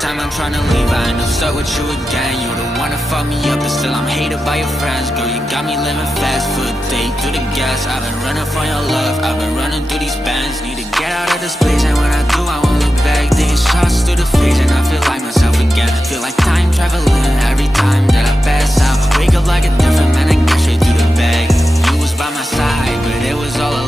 time I'm trying to leave, I end up stuck with you again. You're the one to fuck me up, but still I'm hated by your friends. Girl, you got me living fast, foot day through the gas. I've been running from your love, I've been running through these bands. Need to get out of this place, and when I do, I won't look back. Taking shots through the face, and I feel like myself again. Feel like time traveling every time that I pass out. Wake up like a different man and get straight through the bag. You was by my side, but it was all a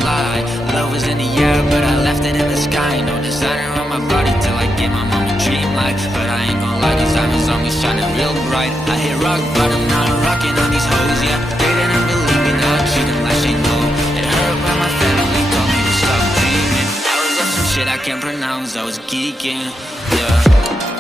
lie. Love was in the air, but I left it in the sky. No designer on my body till I get my mama But I ain't gon' lie, these diamonds on me shining real bright. I hit rock bottom, now I'm rocking on these hoes, yeah. They didn't believe me, now I treat them like they know. It hurt when my family told me to stop dreaming. I was up some shit I can't pronounce, I was geeking, yeah.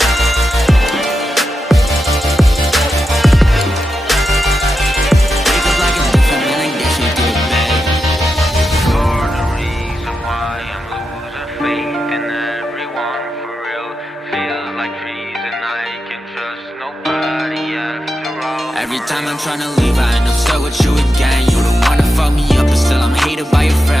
Every time I'm tryna leave, I end up stuck with you again. You one to fuck me up, but still I'm hated by your friends.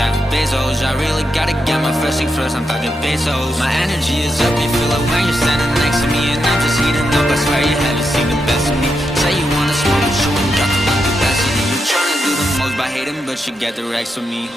Jeff Bezos. I really gotta get my first thing first, I'm talking pesos. My energy is up, you feel it when you're standing next to me. And I'm just heating up, I swear you haven't seen the best of me. Say you wanna smoke, but you ain't got the capacity. You're trying to do the most by hating, but you get the racks from me.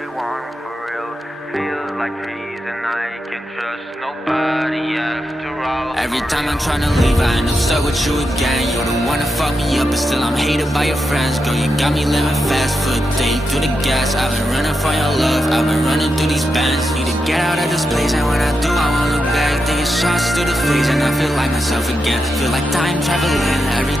one for real. Feels like I can trust nobody after all. Every time I'm trying to leave, I end up stuck with you again. You're the one that fucked me up, but still I'm hated by your friends. Girl, you got me living fast for a day through the gas. I've been running from your love, I've been running through these bands. Need to get out of this place, and when I do, I won't look back. Taking shots through the face, and I feel like myself again. Feel like time traveling every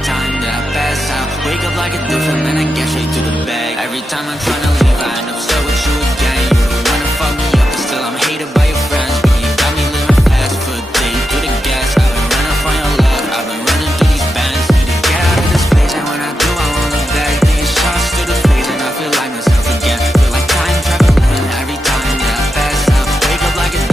time that I pass out. Wake up like a different man, I get straight to the bag. Every time I'm trying to